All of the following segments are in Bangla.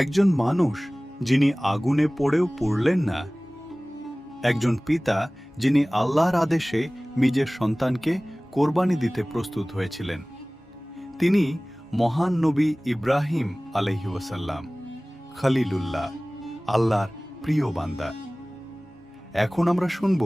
একজন মানুষ যিনি আগুনে পড়েও পড়লেন না, একজন পিতা যিনি আল্লাহর আদেশে নিজের সন্তানকে কোরবানি দিতে প্রস্তুত হয়েছিলেন। তিনি মহান নবী ইব্রাহিম আলহি ওয়াসাল্লাম, খালিলুল্লাহ, আল্লাহর প্রিয় বান্দা। এখন আমরা শুনব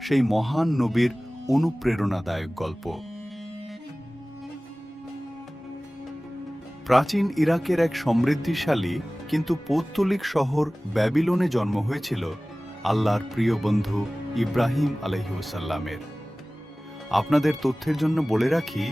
সেই মহান নবীর অনুপ্রেরণাদায়ক গল্প। প্রাচীন ইরাকের এক সমৃদ্ধিশালী কিন্তু পৌত্তলিক শহর ব্যাবিলনে জন্ম হয়েছিল আল্লাহর প্রিয় বন্ধু ইব্রাহিম আলহিউসাল্লামের আপনাদের তথ্যের জন্য বলে রাখি,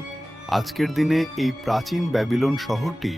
আজকের দিনে এই প্রাচীন ব্যাবিলন শহরটি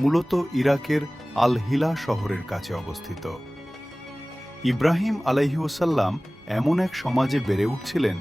মূলত ইরাকের আল হিলা শহরের কাছে অবস্থিত। ইব্রাহিম আলাইহিউসাল্লাম এমন এক সমাজে বেড়ে উঠছিলেন,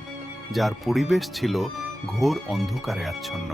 যার পরিবেশ ছিল ঘোর অন্ধকারে আচ্ছন্ন।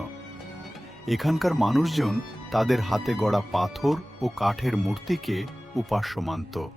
এখানকার মানুষজন তাদের হাতে গড়া পাথর ও কাঠের মূর্তিকে উপাস্য মানত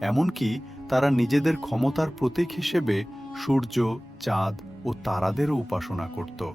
এমনকি তারা নিজেদের ক্ষমতার প্রতীক হিসেবে সূর্য, চাঁদ ও তারাদেরও উপাসনা করত।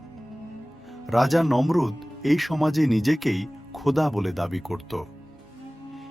রাজা নমরুদ এই সমাজে নিজেকেই খোদা বলে দাবি করত।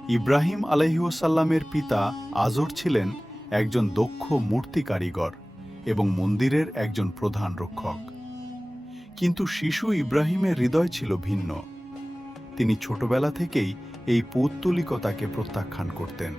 ইব্রাহিম আলহিউসাল্লামের পিতা আজর ছিলেন একজন দক্ষ মূর্তি কারিগর এবং মন্দিরের একজন প্রধান রক্ষক। কিন্তু শিশু ইব্রাহিমের হৃদয় ছিল ভিন্ন। তিনি ছোটবেলা থেকেই এই পৌত্তলিকতাকে প্রত্যাখ্যান করতেন।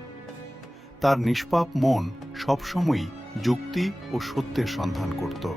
তার নিষ্পাপ মন সবসময়ই যুক্তি ও সত্যের সন্ধান করত।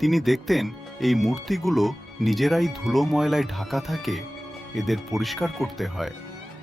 তিনি দেখতেন এই মূর্তিগুলো নিজেরাই ধুলো ময়লায় ঢাকা থাকে, এদের পরিষ্কার করতে হয়,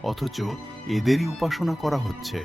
অথচ এদেরই উপাসনা করা হচ্ছে।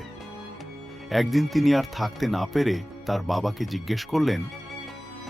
একদিন তিনি আর থাকতে না পেরে তার বাবাকে জিজ্ঞেস করলেন,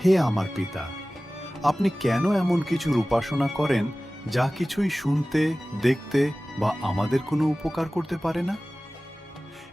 হে আমার পিতা আপনি কেন এমন কিছুর উপাসনা করেন যা কিছুই শুনতে, দেখতে বা আমাদের কোনো উপকার করতে পারে না?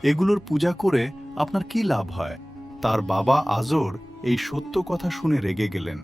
এগুলোর পূজা করে আপনার কি লাভ হয়? তার বাবা আজর এই সত্য কথা শুনে রেগে গেলেন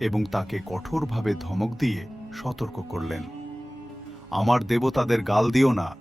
এবং তাকে কঠোরভাবে ধমক দিয়ে সতর্ক করলেন। আমার দেবতাদের গাল দিও না।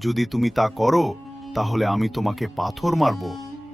যদি তুমি তা করো, তাহলে আমি তোমাকে পাথর মারব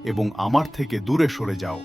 এবং আমার থেকে দূরে সরে যাও।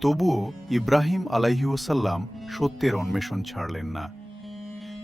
তবুও ইব্রাহিম আলাইহিউসাল্লাম সত্যের অন্বেষণ ছাড়লেন না।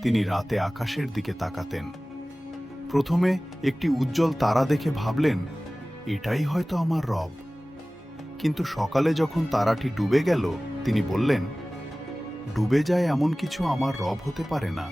তিনি রাতে আকাশের দিকে তাকাতেন। প্রথমে একটি উজ্জ্বল তারা দেখে ভাবলেন, এটাই হয়তো আমার রব। কিন্তু সকালে যখন তারাটি ডুবে গেল, তিনি বললেন, ডুবে যায় এমন কিছু আমার রব হতে পারে না।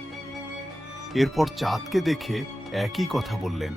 এরপর চাঁদকে দেখে একই কথা বললেন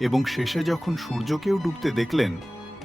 এবং শেষে যখন সূর্যকেও ডুবতে দেখলেন,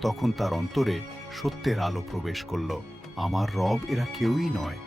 তখন তার অন্তরে সত্যের আলো প্রবেশ করল। আমার রব এরা কেউই নয়।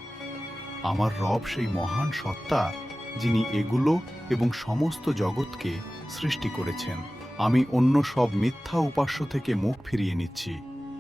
আমার রব সেই মহান সত্তা, যিনি এগুলো এবং সমস্ত জগৎকে সৃষ্টি করেছেন। আমি অন্য সব মিথ্যা উপাস্য থেকে মুখ ফিরিয়ে নিচ্ছি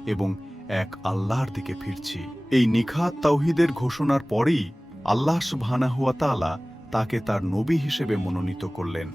এবং এক আল্লাহর দিকে ফিরছি। এই নিখাত তাওহিদের ঘোষণার পরেই আল্লাহ সুবহানাহুয়া তাআলা তাকে তার নবী হিসেবে মনোনীত করলেন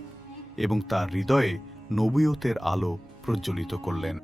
এবং তার হৃদয়ে নবীয়তের আলো প্রজ্বলিত করলেন।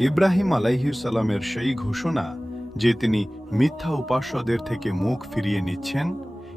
ইব্রাহিম আলাইহিসাল্লামের সেই ঘোষণা যে তিনি মিথ্যা উপাস্যদের থেকে মুখ ফিরিয়ে নিচ্ছেন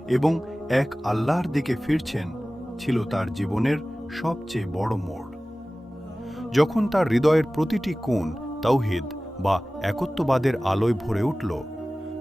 এবং এক আল্লাহর দিকে ফিরছেন ছিল তার জীবনের সবচেয়ে বড় মোড়। যখন তার হৃদয়ের প্রতিটি কোণ তাওহিদ বা একত্ববাদের আলোয় ভরে উঠল,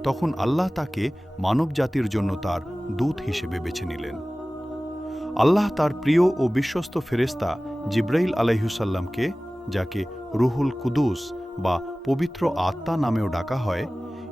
তখন আল্লাহ তাকে মানবজাতির জন্য তার দূত হিসেবে বেছে নিলেন। আল্লাহ তার প্রিয় ও বিশ্বস্ত ফেরেস্তা জিব্রাইল আলাইহুসাল্লামকে যাকে রুহুল কুদুস বা পবিত্র আত্মা নামেও ডাকা হয়,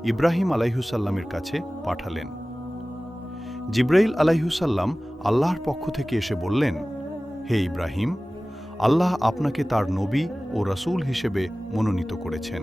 ইব্রাহিম আলাইহুসাল্লামের কাছে পাঠালেন। জিব্রাইল আলাইহুসাল্লাম আল্লাহর পক্ষ থেকে এসে বললেন, হে ইব্রাহিম, আল্লাহ আপনাকে তার নবী ও রসুল হিসেবে মনোনীত করেছেন।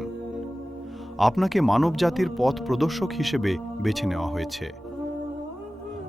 আপনাকে মানবজাতির পথ প্রদর্শক হিসেবে বেছে নেওয়া হয়েছে।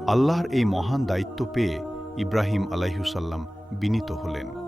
আল্লাহর এই মহান দায়িত্ব পেয়ে ইব্রাহিম আলাইহুসাল্লাম বিনীত হলেন।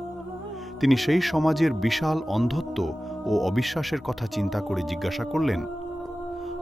তিনি সেই সমাজের বিশাল অন্ধত্ব ও অবিশ্বাসের কথা চিন্তা করে জিজ্ঞাসা করলেন,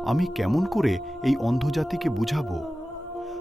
আমি কেমন করে এই অন্ধজাতিকে বুঝাবো?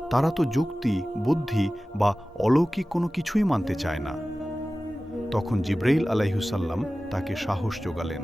তারা তো যুক্তি, বুদ্ধি বা অলৌকিক কোনো কিছুই মানতে চায় না। তখন জিব্রাইল আলাইহুসাল্লাম তাকে সাহস যোগালেন।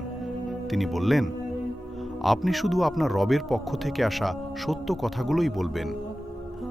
তিনি বললেন, আপনি শুধু আপনার রবের পক্ষ থেকে আসা সত্য কথাগুলোই বলবেন।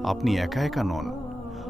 আপনি একা একা নন।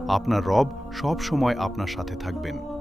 আপনার রব সব সময় আপনার সাথে থাকবেন।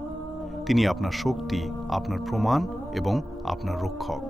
তিনি আপনার শক্তি, আপনার প্রমাণ এবং আপনার রক্ষক।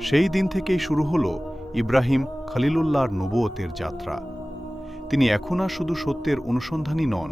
সেই দিন থেকেই শুরু হল ইব্রাহিম খালিলুল্লাহর নবুয়তের যাত্রা। তিনি এখন আর শুধু সত্যের অনুসন্ধানী নন,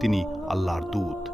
তিনি আল্লাহর দূত।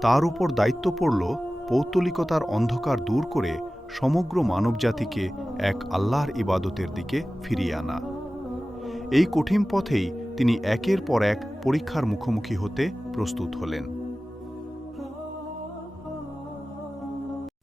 তার উপর দায়িত্ব পড়ল পৌত্তলিকতার অন্ধকার দূর করে সমগ্র মানবজাতিকে এক আল্লাহর ইবাদতের দিকে ফিরিয়ে আনা। এই কঠিন পথেই তিনি একের পর এক পরীক্ষার মুখোমুখি হতে প্রস্তুত হলেন।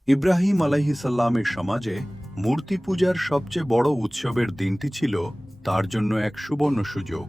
ইব্রাহিম আলাইহিসাল্লামের সমাজে মূর্তি পূজার সবচেয়ে বড় উৎসবের দিনটি ছিল তার জন্য এক সুবর্ণ সুযোগ।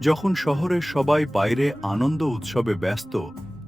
যখন শহরের সবাই বাইরে আনন্দ উৎসবে ব্যস্ত,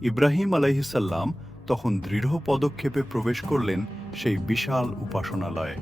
ইব্রাহিম আলাইহিসাল্লাম তখন দৃঢ় পদক্ষেপে প্রবেশ করলেন সেই বিশাল উপাসনালয়ে।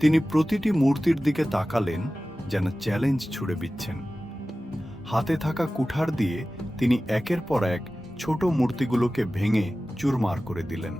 তিনি প্রতিটি মূর্তির দিকে তাকালেন, যেন চ্যালেঞ্জ ছুড়ে দিচ্ছেন। হাতে থাকা কুঠার দিয়ে তিনি একের পর এক ছোট মূর্তিগুলোকে ভেঙে চুরমার করে দিলেন।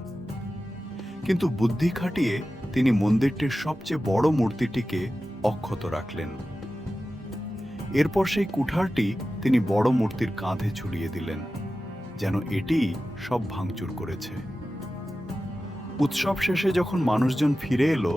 কিন্তু বুদ্ধি খাটিয়ে তিনি মন্দিরটির সবচেয়ে বড় মূর্তিটিকে অক্ষত রাখলেন। এরপর সেই কুঠারটি তিনি বড় মূর্তির কাঁধে ছুড়িয়ে দিলেন, যেন এটি সব ভাঙচুর করেছে। উৎসব শেষে যখন মানুষজন ফিরে এলো,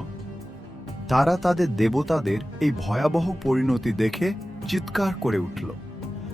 তারা তাদের দেবতাদের এই ভয়াবহ পরিণতি দেখে চিৎকার করে উঠল।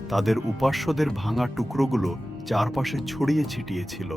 তাদের উপাস্যদের ভাঙা টুকরোগুলো চারপাশে ছড়িয়ে ছিটিয়ে ছিল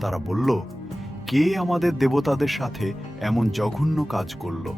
তারা বলল, কে আমাদের দেবতাদের সাথে এমন জঘন্য কাজ করল?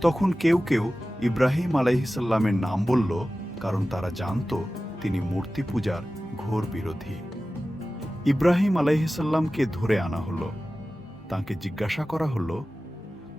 তখন কেউ কেউ ইব্রাহিম আলাইহিসাল্লামের নাম বলল, কারণ তারা জানত তিনি মূর্তি পূজার ঘোর বিরোধী। ইব্রাহিম আলাইহিসাল্লামকে ধরে আনা হলো। তাকে জিজ্ঞাসা করা হলো,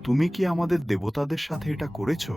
তুমি কি আমাদের দেবতাদের সাথে এটা করেছ?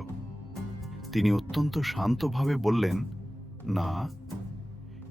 তিনি অত্যন্ত শান্তভাবে বললেন, না।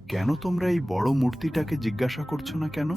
কেন তোমরা এই বড় মূর্তিটাকে জিজ্ঞাসা করছ না কেন?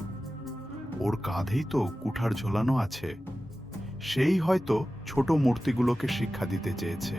ওর কাঁধেই তো কুঠার ঝোলানো আছে। সেই হয়তো ছোট মূর্তিগুলোকে শিক্ষা দিতে চেয়েছে।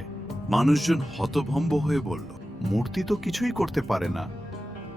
মানুষজন হতভম্ব হয়ে বলল মূর্তি তো কিছুই করতে পারে না।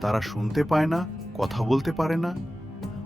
তারা শুনতে পায় না কথা বলতে পারে না।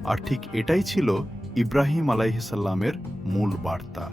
আর ঠিক এটাই ছিল ইব্রাহিম আলাইহিসাল্লামের মূল বার্তা।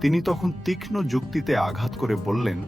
তিনি তখন তীক্ষ্ণ যুক্তিতে আঘাত করে বললেন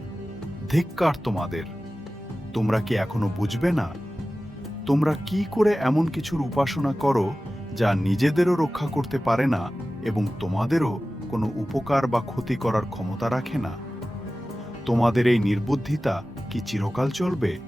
ধিক্কার তোমাদের। তোমরা কি এখনও বুঝবে না? তোমরা কি করে এমন কিছুর উপাসনা করো যা নিজেদেরও রক্ষা করতে পারে না এবং তোমাদেরও কোনো উপকার বা ক্ষতি করার ক্ষমতা রাখে না? তোমাদের এই নির্বুদ্ধিতা কি চিরকাল চলবে?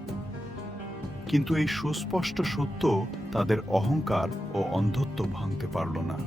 কিন্তু এই সুস্পষ্ট সত্য তাদের অহংকার ও অন্ধত্ব ভাঙতে পারল না।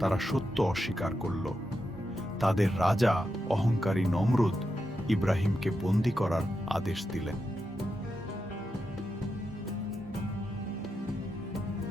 তারা সত্য অস্বীকার করল। তাদের রাজা অহংকারী নমরুদ ইব্রাহিমকে বন্দী করার আদেশ দিলেন।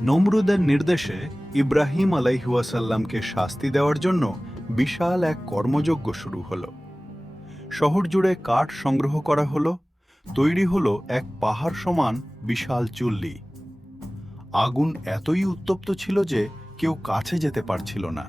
নমরুদের নির্দেশে ইব্রাহিম আলাইহুয়াসাল্লামকে শাস্তি দেওয়ার জন্য বিশাল এক কর্মযজ্ঞ শুরু হল। শহর জুড়ে কাঠ সংগ্রহ করা হলো, তৈরি হলো এক পাহাড় সমান বিশাল চুল্লি। আগুন এতই উত্তপ্ত ছিল যে কেউ কাছে যেতে পারছিল না।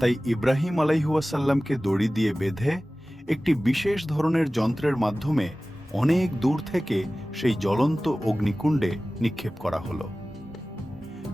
তাই ইব্রাহিম আলাইহুয়াসাল্লামকে দড়ি দিয়ে বেঁধে একটি বিশেষ ধরনের যন্ত্রের মাধ্যমে অনেক দূর থেকে সেই জ্বলন্ত অগ্নিকুণ্ডে নিক্ষেপ করা হলো।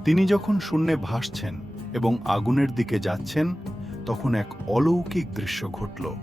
তিনি যখন শূন্যে ভাসছেন এবং আগুনের দিকে যাচ্ছেন, তখন এক অলৌকিক দৃশ্য ঘটল।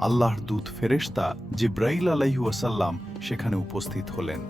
আল্লাহর দূত ফেরেশতা জিব্রাইল আলাইহু আসাল্লাম সেখানে উপস্থিত হলেন।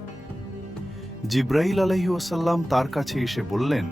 জিব্রাইল আলাইহু আসাল্লাম তার কাছে এসে বললেন,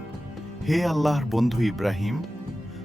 হে আল্লাহর বন্ধু ইব্রাহিম,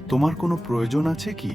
তোমার কোনো প্রয়োজন আছে কি?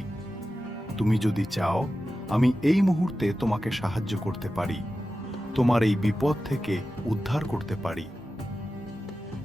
তুমি যদি চাও, আমি এই মুহূর্তে তোমাকে সাহায্য করতে পারি। তোমার এই বিপদ থেকে উদ্ধার করতে পারি।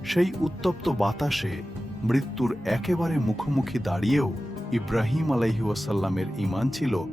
সেই উত্তপ্ত বাতাসে মৃত্যুর একেবারে মুখোমুখি দাঁড়িয়েও ইব্রাহিম আলাইহুয়াসাল্লামের ইমান ছিল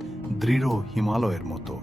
দৃঢ় হিমালয়ের মতো।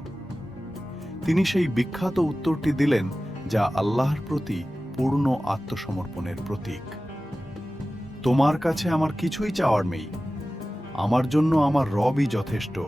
তিনি সেই বিখ্যাত উত্তরটি দিলেন, যা আল্লাহর প্রতি পূর্ণ আত্মসমর্পণের প্রতীক। তোমার কাছে আমার কিছুই চাওয়ার নেই। আমার জন্য আমার রবই যথেষ্ট।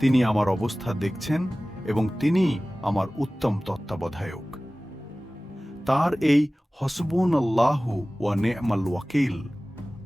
তিনি আমার অবস্থা দেখছেন এবং তিনি আমার উত্তম তত্ত্বাবধায়ক। তার এই হসবুন আল্লাহু ওয়া নেমাল ওয়াকিল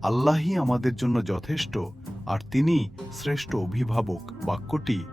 আল্লাহই আমাদের জন্য যথেষ্ট আর তিনি শ্রেষ্ঠ অভিভাবক বাক্যটি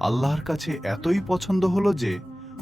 আল্লাহর কাছে এতই পছন্দ হলো যে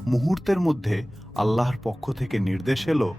মুহূর্তের মধ্যে আল্লাহর পক্ষ থেকে নির্দেশ এলো,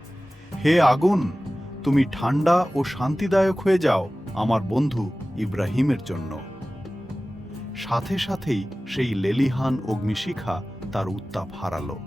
হে আগুন, তুমি ঠান্ডা ও শান্তিদায়ক হয়ে যাও। আমার বন্ধু ইব্রাহিমের জন্য। সাথে সাথেই সেই লেলিহান অগ্নিশিখা তার উত্তাপ হারালো।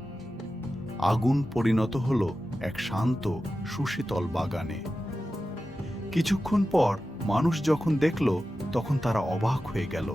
আগুন পরিণত হল এক শান্ত, সুশীতল বাগানে। কিছুক্ষণ পর মানুষ যখন দেখল, তখন তারা অবাক হয়ে গেল।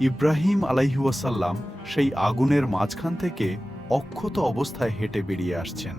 ইব্রাহিম আলাইহুয়াসাল্লাম সেই আগুনের মাঝখান থেকে অক্ষত অবস্থায় হেঁটে বেরিয়ে আসছেন।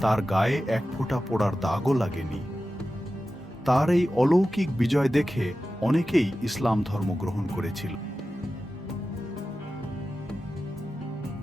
তার গায়ে এক ফোঁটা পোড়ার দাগও লাগেনি। তার এই অলৌকিক বিজয় দেখে অনেকেই ইসলাম ধর্ম গ্রহণ করেছিল।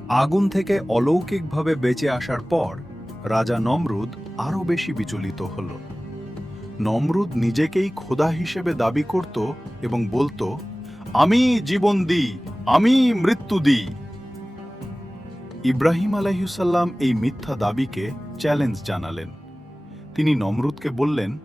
আগুন থেকে অলৌকিকভাবে বেঁচে আসার পর রাজা নমরুদ আরও বেশি বিচলিত হল। নমরুদ নিজেকেই খোদা হিসেবে দাবি করত এবং বলতো, আমি জীবন দিই, আমি মৃত্যু দিই। ইব্রাহিম আলাইহুসাল্লাম এই মিথ্যা দাবিকে চ্যালেঞ্জ জানালেন। তিনি নমরুদকে বললেন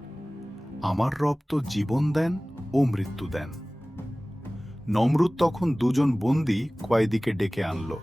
আমার রব তো জীবন দেন ও মৃত্যু দেন। নমরুদ তখন দুজন বন্দি কয়েদিকে ডেকে আনল।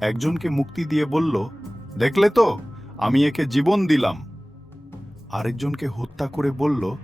একজনকে মুক্তি দিয়ে বলল, দেখলে তো, আমি একে জীবন দিলাম। আরেকজনকে হত্যা করে বলল,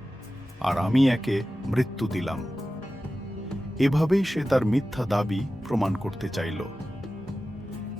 আর আমি একে মৃত্যু দিলাম। এভাবেই সে তার মিথ্যা দাবি প্রমাণ করতে চাইল।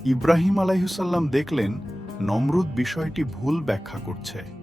ইব্রাহিম আলাইহুসাল্লাম দেখলেন নমরুদ বিষয়টি ভুল ব্যাখ্যা করছে।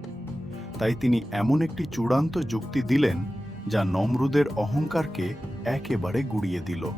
তাই তিনি এমন একটি চূড়ান্ত যুক্তি দিলেন যা নমরুদের অহংকারকে একেবারে গুড়িয়ে দিল।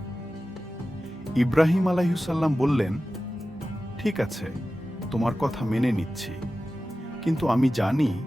ইব্রাহিম আলাইহুসাল্লাম বললেন, ঠিক আছে, তোমার কথা মেনে নিচ্ছি। কিন্তু আমি জানি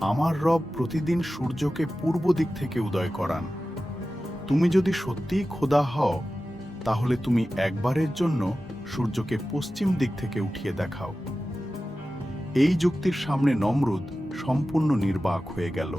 আমার রব প্রতিদিন সূর্যকে পূর্ব দিক থেকে উদয় করান। তুমি যদি সত্যিই খোদা হও, তাহলে তুমি একবারের জন্য সূর্যকে পশ্চিম দিক থেকে উঠিয়ে দেখাও। এই যুক্তির সামনে নমরুদ সম্পূর্ণ নির্বাক হয়ে গেল।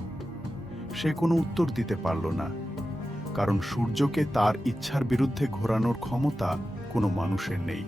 সে কোনো উত্তর দিতে পারল না, কারণ সূর্যকে তার ইচ্ছার বিরুদ্ধে ঘোরানোর ক্ষমতা কোনো মানুষের নেই।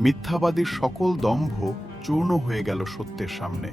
মিথ্যাবাদীর সকল দম্ভ চূর্ণ হয়ে গেল সত্যের সামনে।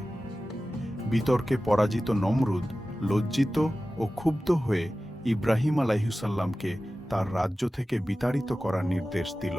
বিতর্কে পরাজিত নমরুদ লজ্জিত ও ক্ষুব্ধ হয়ে ইব্রাহিম আলাইহুসাল্লামকে তার রাজ্য থেকে বিতাড়িত করার নির্দেশ দিল।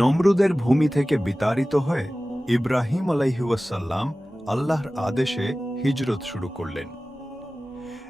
নমরুদের ভূমি থেকে বিতাড়িত হয়ে ইব্রাহিম আলাইহুয়াসাল্লাম আল্লাহর আদেশে হিজরত শুরু করলেন।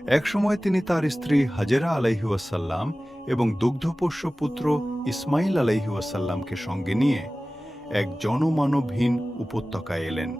একসময় তিনি তার স্ত্রী হাজেরা আলাইহুয়াসাল্লাম এবং দুগ্ধপোষ্য পুত্র ইসমাইল আলাইহুয়াসাল্লামকে সঙ্গে নিয়ে এক জনমানবহীন উপত্যকায় এলেন,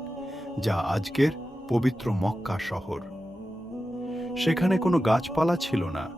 যা আজকের পবিত্র মক্কা শহর। সেখানে কোনো গাছপালা ছিল না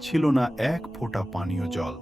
ছিল না এক ফোঁটা পানীয় জল।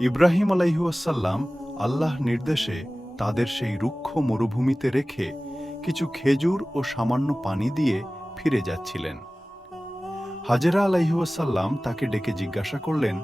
ইব্রাহিম আলাইহুয়াসাল্লাম আল্লাহ নির্দেশে তাদের সেই রুক্ষ মরুভূমিতে রেখে কিছু খেজুর ও সামান্য পানি দিয়ে ফিরে যাচ্ছিলেন। হাজেরা আলাইহুয়াসাল্লাম তাকে ডেকে জিজ্ঞাসা করলেন,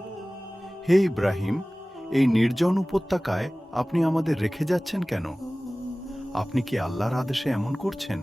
হে ইব্রাহিম, এই নির্জন উপত্যকায় আপনি আমাদের রেখে যাচ্ছেন কেন? আপনি কি আল্লাহর আদেশে এমন করছেন?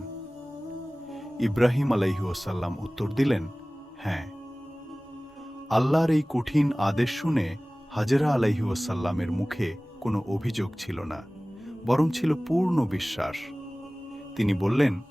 ইব্রাহিম আলাইহুয়াসাল্লাম উত্তর দিলেন হ্যাঁ। আল্লাহর এই কঠিন আদেশ শুনে হাজেরা আলাইহুয়াসাল্লামের মুখে কোনো অভিযোগ ছিল না। বরং ছিল পূর্ণ বিশ্বাস। তিনি বললেন,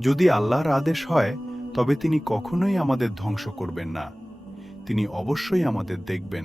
যদি আল্লাহর আদেশ হয়, তবে তিনি কখনোই আমাদের ধ্বংস করবেন না। তিনি অবশ্যই আমাদের দেখবেন।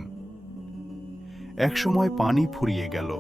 একসময় পানি ফুরিয়ে গেল।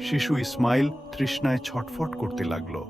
শিশু ইসমাইল তৃষ্ণায় ছটফট করতে লাগল।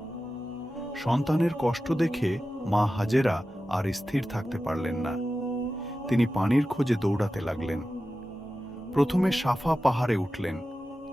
সন্তানের কষ্ট দেখে মা হাজেরা আর স্থির থাকতে পারলেন না। তিনি পানির খোঁজে দৌড়াতে লাগলেন। প্রথমে সাফা পাহাড়ে উঠলেন,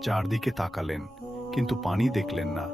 চারদিকে তাকালেন। কিন্তু পানি দেখলেন না।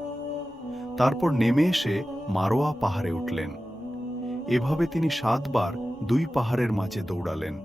তারপর নেমে এসে মারোয়া পাহাড়ে উঠলেন। এভাবে তিনি সাতবার দুই পাহাড়ের মাঝে দৌড়ালেন।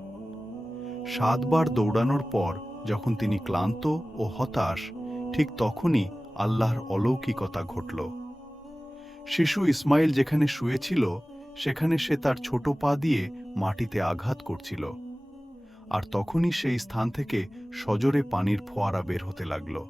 সাতবার দৌড়ানোর পর যখন তিনি ক্লান্ত ও হতাশ, ঠিক তখনই আল্লাহর অলৌকিকতা ঘটল। শিশু ইসমাইল যেখানে শুয়েছিল, সেখানে সে তার ছোট পা দিয়ে মাটিতে আঘাত করছিল। আর তখনই সেই স্থান থেকে সজোরে পানির ফোয়ারা বের হতে লাগল।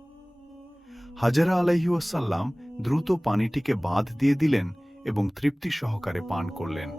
হাজারা আলাইহুয়াসাল্লাম দ্রুত পানিটিকে বাঁধ দিয়ে দিলেন এবং তৃপ্তি সহকারে পান করলেন।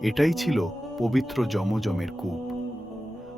এটাই ছিল পবিত্র জমজমের কূপ।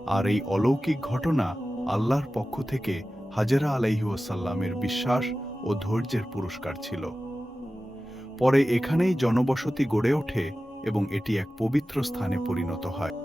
আর এই অলৌকিক ঘটনা আল্লাহর পক্ষ থেকে হাজারা আলাইহুয়াসাল্লামের বিশ্বাস ও ধৈর্যের পুরস্কার ছিল। পরে এখানেই জনবসতি গড়ে ওঠে এবং এটি এক পবিত্র স্থানে পরিণত হয়।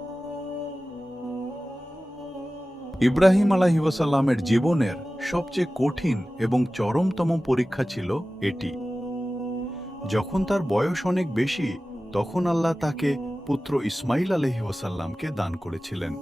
ইব্রাহিম আলাহিসাল্লামের জীবনের সবচেয়ে কঠিন এবং চরমতম পরীক্ষা ছিল এটি। যখন তার বয়স অনেক বেশি, তখন আল্লাহ তাকে পুত্র ইসমাইল আলহিউসাল্লামকে দান করেছিলেন।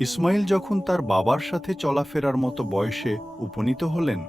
ইসমাইল যখন তার বাবার সাথে চলাফেরার মতো বয়সে উপনীত হলেন,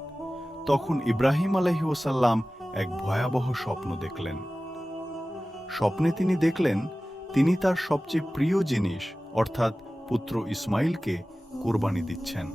তখন ইব্রাহিম আলহিউসাল্লাম এক ভয়াবহ স্বপ্ন দেখলেন। স্বপ্নে তিনি দেখলেন, তিনি তার সবচেয়ে প্রিয় জিনিস, অর্থাৎ পুত্র ইসমাইলকে কোরবানি দিচ্ছেন।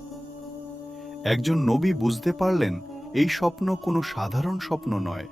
একজন নবী বুঝতে পারলেন এই স্বপ্ন কোনো সাধারণ স্বপ্ন নয়,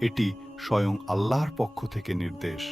এটি স্বয়ং আল্লাহর পক্ষ থেকে নির্দেশ।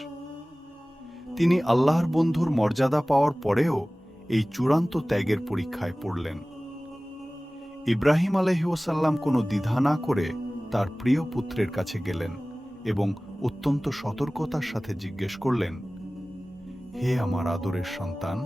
তিনি আল্লাহর বন্ধুর মর্যাদা পাওয়ার পরেও এই চূড়ান্ত ত্যাগের পরীক্ষায় পড়লেন। ইব্রাহিম আলহিউসাল্লাম কোনো দ্বিধা না করে তার প্রিয় পুত্রের কাছে গেলেন এবং অত্যন্ত সতর্কতার সাথে জিজ্ঞেস করলেন, হে আমার আদরের সন্তান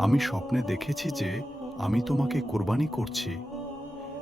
আমি স্বপ্নে দেখেছি যে আমি তোমাকে কোরবানি করছি।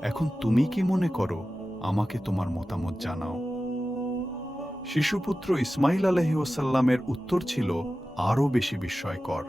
এখন তুমি কি মনে করো? আমাকে তোমার মতামত জানাও। শিশুপুত্র ইসমাইল আলহিউসাল্লামের উত্তর ছিল, আরও বেশি বিস্ময়কর।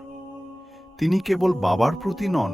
তিনি কেবল বাবার প্রতি নন,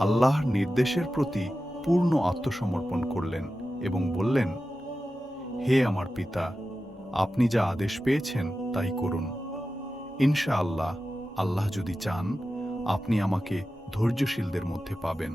আল্লাহর নির্দেশের প্রতি পূর্ণ আত্মসমর্পণ করলেন এবং বললেন, হে আমার পিতা, আপনি যা আদেশ পেয়েছেন তাই করুন। ইনশা আল্লাহ আল্লাহ যদি চান আপনি আমাকে ধৈর্যশীলদের মধ্যে পাবেন।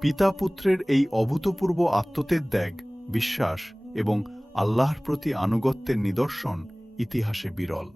পিতা পুত্রের এই অভূতপূর্ব আত্মতের ত্যাগ, বিশ্বাস এবং আল্লাহর প্রতি আনুগত্যের নিদর্শন ইতিহাসে বিরল।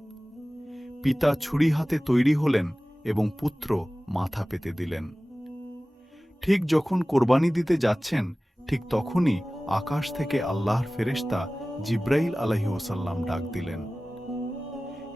পিতা ছুরি হাতে তৈরি হলেন এবং পুত্র মাথা পেতে দিলেন। ঠিক যখন কোরবানি দিতে যাচ্ছেন, ঠিক তখনই আকাশ থেকে আল্লাহর ফেরেশতা জিব্রাইল আলহিউসাল্লাম ডাক দিলেন,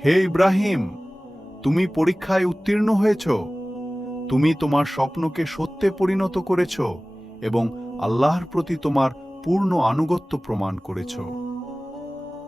হে ইব্রাহিম তুমি পরীক্ষায় উত্তীর্ণ হয়েছ। তুমি তোমার স্বপ্নকে সত্যে পরিণত করেছ এবং আল্লাহর প্রতি তোমার পূর্ণ আনুগত্য প্রমাণ করেছ।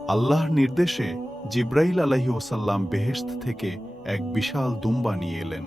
আল্লাহর নির্দেশে জিব্রাইল আলহি ওসাল্লাম বেহেস্ত থেকে এক বিশাল দুম্বা নিয়ে এলেন।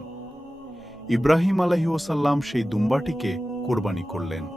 ইব্রাহিম আলহি ওসাল্লাম সেই দুম্বাটিকে কোরবানি করলেন।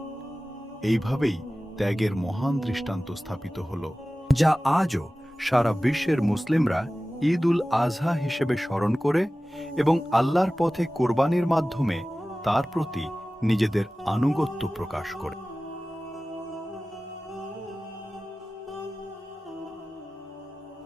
এইভাবেই ত্যাগের মহান দৃষ্টান্ত স্থাপিত হল। যা আজও সারা বিশ্বের মুসলিমরা ঈদ উল আজহা হিসেবে স্মরণ করে এবং আল্লাহর পথে কোরবানির মাধ্যমে তার প্রতি নিজেদের আনুগত্য প্রকাশ করে।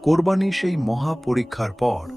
কোরবানি সেই মহা পরীক্ষার পর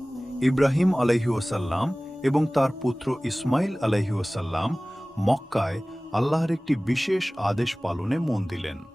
ইব্রাহিম আলহিউসাল্লাম এবং তার পুত্র ইসমাইল আলহিউসাল্লাম মক্কায় আল্লাহর একটি বিশেষ আদেশ পালনে মন দিলেন।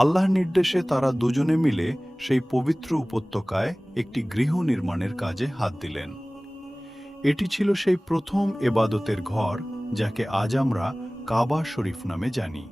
আল্লাহর নির্দেশে তারা দুজনে মিলে সেই পবিত্র উপত্যকায় একটি গৃহ নির্মাণের কাজে হাত দিলেন। এটি ছিল সেই প্রথম এবাদতের ঘর যাকে আজ আমরা কাবা শরীফ নামে জানি।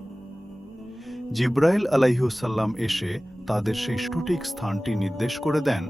জিব্রাইল আলাইহুসাল্লাম এসে তাদের সেই সঠিক স্থানটি নির্দেশ করে দেন,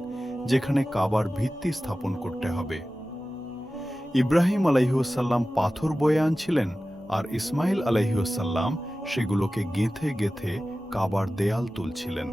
যেখানে কাবার ভিত্তি স্থাপন করতে হবে। ইব্রাহিম আলাইহুসাল্লাম পাথর বয়ে আনছিলেন আর ইসমাইল আলাইহুসাল্লাম সেগুলোকে গেঁথে গেঁথে কাবার দেয়াল তুলছিলেন।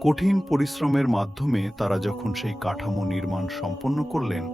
কঠিন পরিশ্রমের মাধ্যমে তারা যখন সেই কাঠামো নির্মাণ সম্পন্ন করলেন,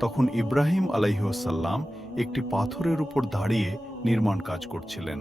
তখন ইব্রাহিম আলাইহুসাল্লাম একটি পাথরের উপর দাঁড়িয়ে নির্মাণ কাজ করছিলেন।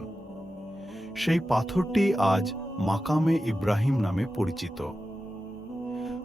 সেই পাথরটি আজ মাকামে ইব্রাহিম নামে পরিচিত।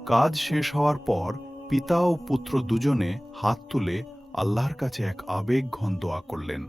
কাজ শেষ হওয়ার পর পিতা ও পুত্র দুজনে হাত তুলে আল্লাহর কাছে এক আবেগ ঘন দোয়া করলেন।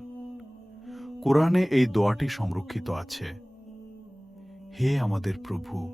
কোরআনে এই দোয়াটি সংরক্ষিত আছে। হে আমাদের প্রভু,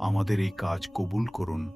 আমাদের এই কাজ কবুল করুন,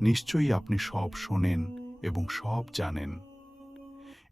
নিশ্চয়ই আপনি সব শোনেন এবং সব জানেন।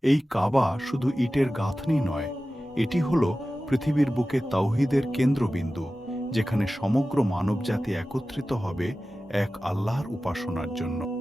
এই কাবা শুধু ইটের গাঁথনি নয়, এটি হল পৃথিবীর বুকে তাওহিদের কেন্দ্রবিন্দু, যেখানে সমগ্র মানবজাতি একত্রিত হবে এক আল্লাহর উপাসনার জন্য।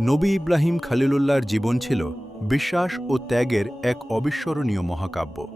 নবী ইব্রাহিম খালিলুল্লাহর জীবন ছিল বিশ্বাস ও ত্যাগের এক অবিস্মরণীয় মহাকাব্য।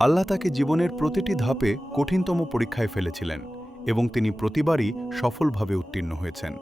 আল্লাহ তাকে জীবনের প্রতিটি ধাপে কঠিনতম পরীক্ষায় ফেলেছিলেন এবং তিনি প্রতিবারই সফলভাবে উত্তীর্ণ হয়েছেন।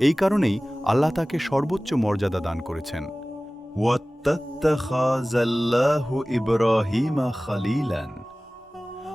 এই কারণেই আল্লাহ তাকে সর্বোচ্চ মর্যাদা দান করেছেন।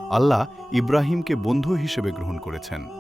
আল্লাহ ইব্রাহিমকে বন্ধু হিসেবে গ্রহণ করেছেন।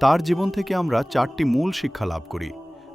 তার জীবন থেকে আমরা চারটি মূল শিক্ষা লাভ করি,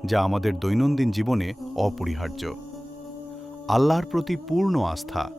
যা আমাদের দৈনন্দিন জীবনে অপরিহার্য। আল্লাহর প্রতি পূর্ণ আস্থা।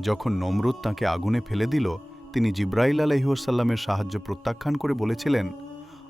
যখন নমরুদ তাঁকে আগুনে ফেলে দিল, তিনি জিব্রাইল আলহিউসাল্লামের সাহায্য প্রত্যাখ্যান করে বলেছিলেন,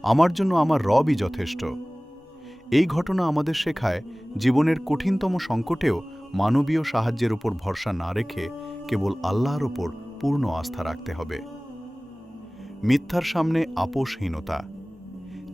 আমার জন্য আমার রবই যথেষ্ট। এই ঘটনা আমাদের শেখায় জীবনের কঠিনতম সংকটেও মানবীয় সাহায্যের উপর ভরসা না রেখে কেবল আল্লাহর ওপর পূর্ণ আস্থা রাখতে হবে। মিথ্যার সামনে আপোষহীনতা।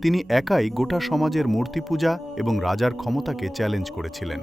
তিনি একাই গোটা সমাজের মূর্তি পূজা এবং রাজার ক্ষমতাকে চ্যালেঞ্জ করেছিলেন।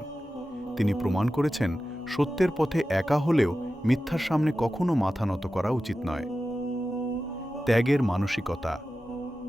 তিনি প্রমাণ করেছেন, সত্যের পথে একা হলেও মিথ্যার সামনে কখনো মাথা নত করা উচিত নয়। ত্যাগের মানসিকতা।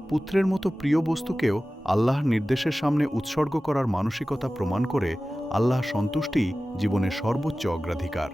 পুত্রের মতো প্রিয় বস্তুকেও আল্লাহর নির্দেশের সামনে উৎসর্গ করার মানসিকতা প্রমাণ করে আল্লাহ সন্তুষ্টিই জীবনের সর্বোচ্চ অগ্রাধিকার।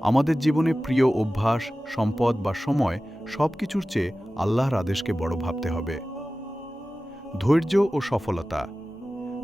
আমাদের জীবনে প্রিয় অভ্যাস, সম্পদ বা সময় সব কিছুর চেয়ে আল্লাহর আদেশকে বড় ভাবতে হবে। ধৈর্য ও সফলতা।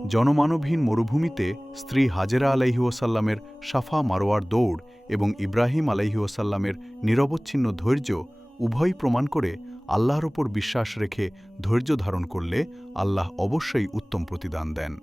জনমানবহীন মরুভূমিতে স্ত্রী হাজেরা আলাইহুয়াসাল্লামের সাফা মারোয়ার দৌড় এবং ইব্রাহিম আলাইহুয়াসাল্লামের নিরবচ্ছিন্ন ধৈর্য উভয়ই প্রমাণ করে আল্লাহর ওপর বিশ্বাস রেখে ধৈর্য ধারণ করলে আল্লাহ অবশ্যই উত্তম প্রতিদান দেন।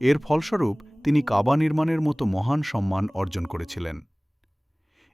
এর ফলস্বরূপ তিনি কাবা নির্মাণের মতো মহান সম্মান অর্জন করেছিলেন।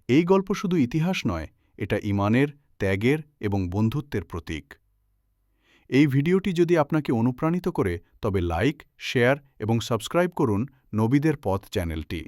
এই গল্প শুধু ইতিহাস নয়, এটা ইমানের, ত্যাগের এবং বন্ধুত্বের প্রতীক। এই ভিডিওটি যদি আপনাকে অনুপ্রাণিত করে, তবে লাইক, শেয়ার এবং সাবস্ক্রাইব করুন নবীদের পথ চ্যানেলটি।